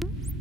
Mm-hmm.